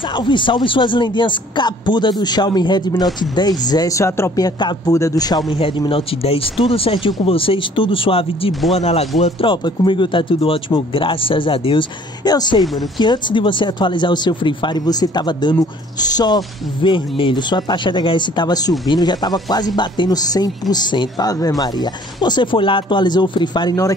Salve, salve suas lendinhas capuda do Xiaomi Redmi Note 10S, a tropinha capuda do Xiaomi Redmi Note 10, tudo certinho com vocês, tudo suave, de boa na lagoa, tropa, comigo tá tudo ótimo, graças a Deus. Eu sei, mano, que antes de você atualizar o seu Free Fire, você tava dando só vermelho, sua taxa de HS tava subindo, já tava quase batendo 100%, ave maria. Você foi lá, atualizou o Free Fire e na hora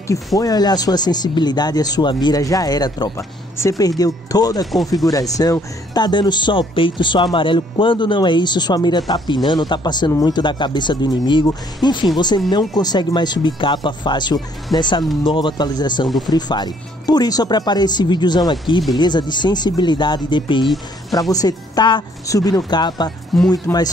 que foi olhar a sua sensibilidade, a sua mira, já era, tropa. Você perdeu toda a configuração, tá dando só peito, só amarelo. Quando não é isso, sua mira tá pinando, tá passando muito da cabeça do inimigo. Enfim, você não consegue mais subir capa fácil nessa nova atualização do Free Fire. Por isso eu preparei esse videozão aqui, beleza? De sensibilidade DPI para você tá subindo capa muito mais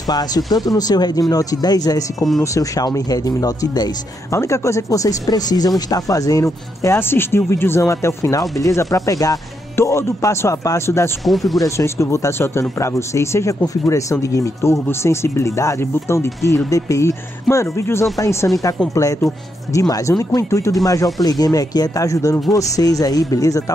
fácil, tanto no seu Redmi Note 10S como no seu Xiaomi Redmi Note 10. A única coisa que vocês precisam estar fazendo é assistir o videozão até o final, beleza? Para pegar todo o passo a passo das configurações que eu vou estar tá soltando para vocês, seja configuração de game turbo, sensibilidade, botão de tiro, DPI. Mano, o videozão tá insano e tá completo demais. O único intuito de Major Play Game aqui é tá ajudando vocês aí, beleza? Tá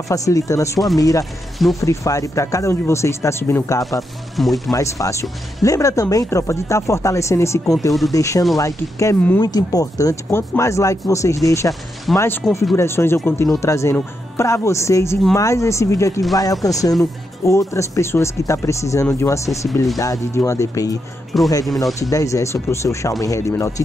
facilitando a sua mira no Free Fire para cada um de vocês estar tá subindo capa muito mais fácil. Lembra também, tropa, de estar tá fortalecendo esse conteúdo, deixando like, que é muito importante. Quanto mais like vocês deixam, mais configurações eu continuo trazendo para vocês. E mais esse vídeo aqui vai alcançando outras pessoas que tá precisando de uma sensibilidade de uma DPI para o Redmi Note 10S ou para o seu Xiaomi Redmi Note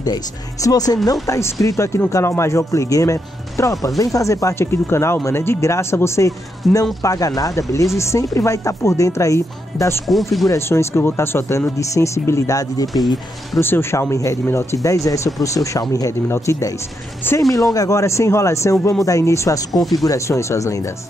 10. Se você não tá inscrito aqui no canal Major Play Gamer, tropa, vem fazer parte aqui do canal, mano, é de graça, você não paga nada, beleza? E sempre vai estar tá por dentro aí das configurações que eu vou estar tá soltando de sensibilidade DPI para o seu Xiaomi Redmi Note 10S ou para o seu Xiaomi Redmi Note 10. Sem milonga agora, sem enrolação, vamos dar início às configurações, suas lendas.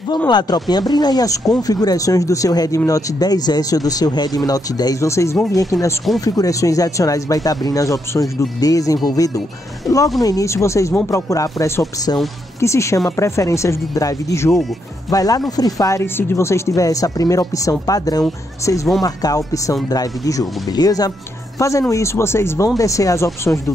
Vamos lá, tropinha, abrindo aí as configurações do seu Redmi Note 10S ou do seu Redmi Note 10, vocês vão vir aqui nas configurações adicionais e vai estar tá abrindo as opções do desenvolvedor. Logo no início, vocês vão procurar por essa opção que se chama preferências do drive de jogo. Vai lá no Free Fire, se de vocês tiver essa primeira opção padrão, vocês vão marcar a opção drive de jogo, beleza? Fazendo isso, vocês vão descer as opções do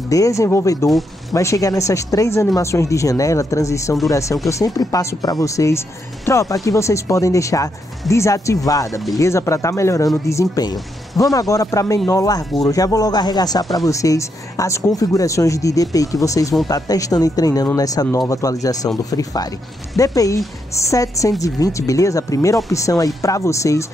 desenvolvedor, vai chegar nessas três animações de janela, transição, duração, que eu sempre passo para vocês. Tropa, aqui vocês podem deixar desativada, beleza? Para estar tá melhorando o desempenho. Vamos agora para menor largura. Eu já vou logo arregaçar para vocês as configurações de DPI que vocês vão estar tá testando e treinando nessa nova atualização do Free Fire. DPI 720, beleza? A primeira opção aí para vocês.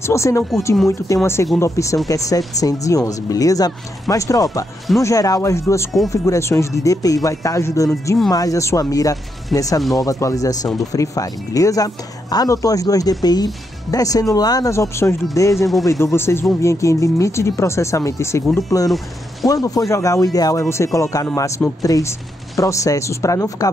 Se você não curte muito, tem uma segunda opção que é 711, beleza? Mas tropa, no geral as duas configurações de DPI vai estar tá ajudando demais a sua mira nessa nova atualização do Free Fire, beleza? Anotou as duas DPI? Descendo lá nas opções do desenvolvedor, vocês vão vir aqui em limite de processamento em segundo plano. Quando for jogar, o ideal é você colocar no máximo três processos para não ficar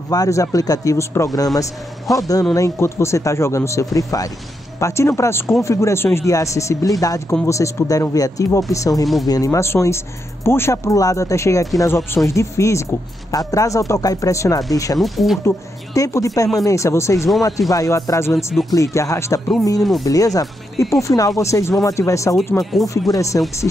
vários aplicativos, programas rodando né, enquanto você está jogando seu Free Fire. Partindo para as configurações de acessibilidade, como vocês puderam ver, ativa a opção remover animações, puxa para o lado até chegar aqui nas opções de físico, atrás ao tocar e pressionar deixa no curto, tempo de permanência vocês vão ativar o atraso antes do clique, arrasta para o mínimo, beleza? E por final vocês vão ativar essa última configuração que se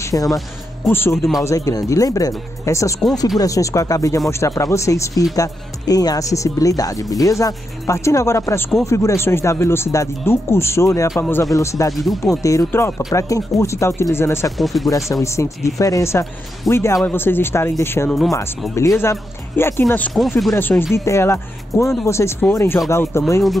chama cursor do mouse é grande. lembrando, essas configurações que eu acabei de mostrar para vocês fica em acessibilidade, beleza? Partindo agora para as configurações da velocidade do cursor, né, a famosa velocidade do ponteiro, tropa, para quem curte estar tá utilizando essa configuração e sente diferença, o ideal é vocês estarem deixando no máximo, beleza? E aqui nas configurações de tela, quando vocês forem jogar o tamanho do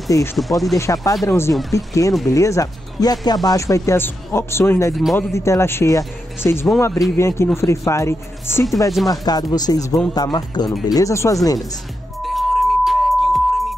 texto, pode deixar padrãozinho pequeno, beleza? E aqui abaixo vai ter as opções né, de modo de tela cheia. Vocês vão abrir, vem aqui no Free Fire. Se tiver desmarcado, vocês vão estar tá marcando, beleza, suas lendas?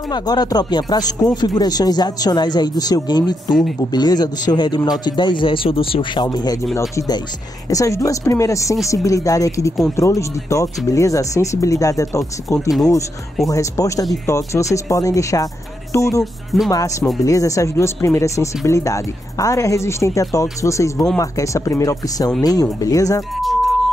Vamos agora, tropinha, para as configurações adicionais aí do seu Game Turbo, beleza? Do seu Redmi Note 10S ou do seu Xiaomi Redmi Note 10. Essas duas primeiras sensibilidades aqui de controles de toques, beleza? sensibilidade de toques contínuos ou resposta de toques, vocês podem deixar tudo no máximo, beleza? Essas duas primeiras sensibilidades. A área resistente a toques, vocês vão marcar essa primeira opção nenhum, beleza?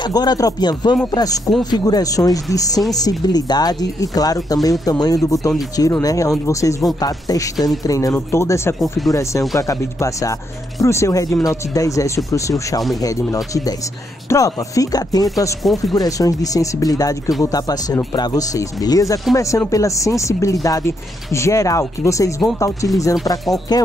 Agora, tropinha, vamos para as configurações de sensibilidade e, claro, também o tamanho do botão de tiro, né? É onde vocês vão estar tá testando e treinando toda essa configuração que eu acabei de passar para o seu Redmi Note 10S ou para o seu Xiaomi Redmi Note 10. Tropa, fica atento às configurações de sensibilidade que eu vou estar tá passando para vocês, beleza? Começando pela sensibilidade geral, que vocês vão estar tá utilizando para qualquer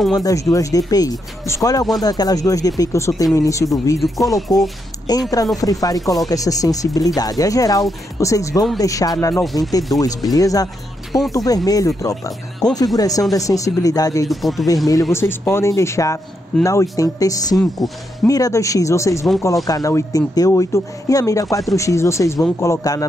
uma das duas DPI. Escolhe alguma daquelas duas DPI que eu soltei no início do vídeo, colocou entra no Free Fire e coloca essa sensibilidade. A geral, vocês vão deixar na 92, beleza? Ponto vermelho, tropa. Configuração da sensibilidade aí do ponto vermelho, vocês podem deixar na 85. Mira 2x vocês vão colocar na 88 e a mira 4x vocês vão colocar na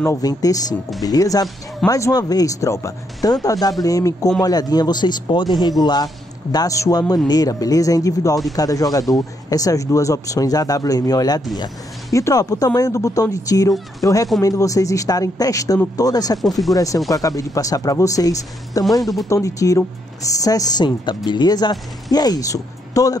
95, beleza? Mais uma vez, tropa, tanto a WM como a olhadinha vocês podem regular da sua maneira, beleza? É individual de cada jogador essas duas opções, AWM olhadinha. E tropa, o tamanho do botão de tiro, eu recomendo vocês estarem testando toda essa configuração que eu acabei de passar para vocês. Tamanho do botão de tiro 60, beleza? E é isso toda a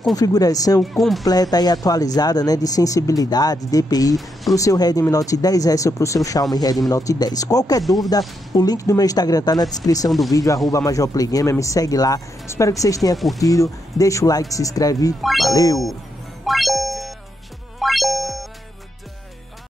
configuração completa e atualizada né, de sensibilidade, DPI para o seu Redmi Note 10S ou para o seu Xiaomi Redmi Note 10. Qualquer dúvida, o link do meu Instagram está na descrição do vídeo, arroba MajorPlayGamer, me segue lá. Espero que vocês tenham curtido, deixa o like, se inscreve, valeu!